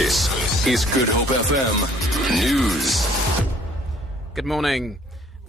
This is Good Hope FM News. Good morning.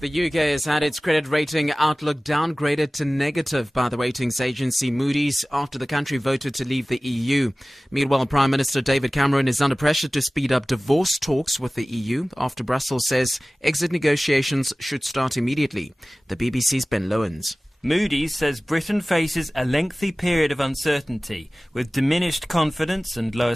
The UK has had its credit rating outlook downgraded to negative by the ratings agency Moody's after the country voted to leave the EU. Meanwhile, Prime Minister David Cameron is under pressure to speed up divorce talks with the EU after Brussels says exit negotiations should start immediately. The BBC's Ben Lowens. Moody's says Britain faces a lengthy period of uncertainty, with diminished confidence and lower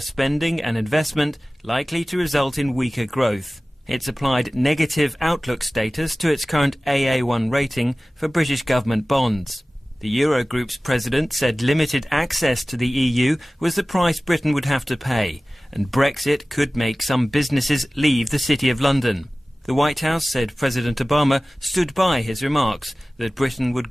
spending and investment likely to result in weaker growth. It's applied negative outlook status to its current AA1 rating for British government bonds. The Eurogroup's president said limited access to the EU was the price Britain would have to pay, and Brexit could make some businesses leave the City of London. The White House said President Obama stood by his remarks that Britain would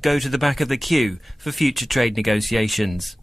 go to the back of the queue for future trade negotiations.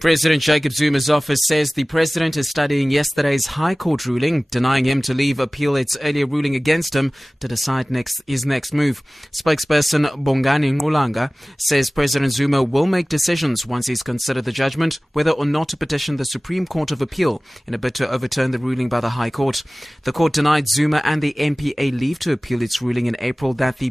President Jacob Zuma's office says the president is studying yesterday's High Court ruling, denying him to leave appeal its earlier ruling against him to decide next his next move. Spokesperson Bongani Ngqulunga says President Zuma will make decisions once he's considered the judgment whether or not to petition the Supreme Court of Appeal in a bid to overturn the ruling by the High Court. The court denied Zuma and the NPA leave to appeal its ruling in April that the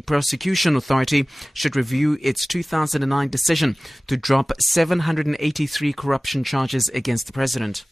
prosecution authority should review its 2009 decision to drop 783 corruption charges against the president.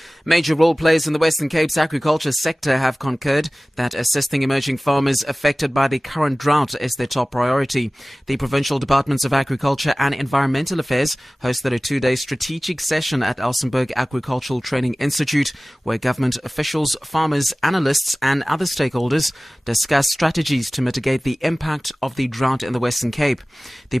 Major role players in the Western Cape's agriculture sector have concurred that assisting emerging farmers affected by the current drought is their top priority. The Provincial Departments of Agriculture and Environmental Affairs hosted a two day strategic session at Elsenburg Agricultural Training Institute, where government officials, farmers, analysts, and other stakeholders discussed strategies to mitigate the impact of the drought in the Western Cape. The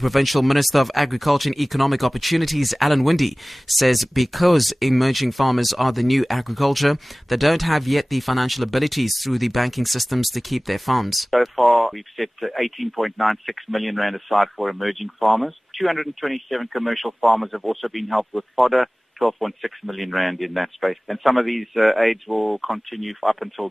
Provincial Minister of Agriculture and Economic Opportunities, Alan Winde, says because emerging farmers are the new new agriculture that don't have yet the financial abilities through the banking systems to keep their farms. So far, we've set 18.96 million rand aside for emerging farmers. 227 commercial farmers have also been helped with fodder. 12.6 million rand in that space. And some of these uh, aids will continue up until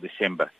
December.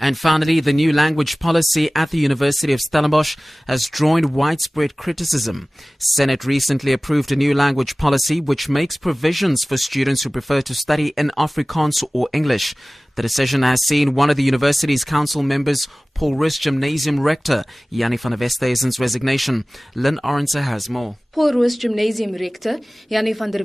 And finally, the new language policy at the University of Stellenbosch has drawn widespread criticism. Senate recently approved a new language policy which makes provisions for students who prefer to study in Afrikaans or English. The decision has seen one of the university's council members, Paul Roos Gymnasium Rector, Jannie van der Westhuizen's resignation. Lynn Orense has more. Paul Roos Gymnasium Rector, Jannie van der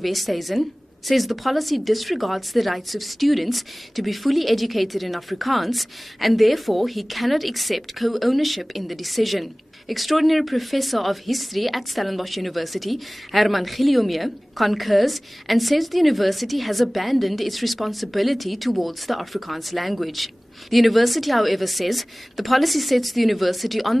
Westhuizen, says the policy disregards the rights of students to be fully educated in Afrikaans and therefore he cannot accept co ownership in the decision. Extraordinary Professor of History at Stellenbosch University, Herman Giliomee, concurs and says the university has abandoned its responsibility towards the Afrikaans language. The university, however, says the policy sets the university on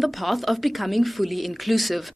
the path of becoming fully inclusive.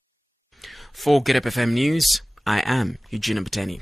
For Good FM News, I am Eugene Bateni.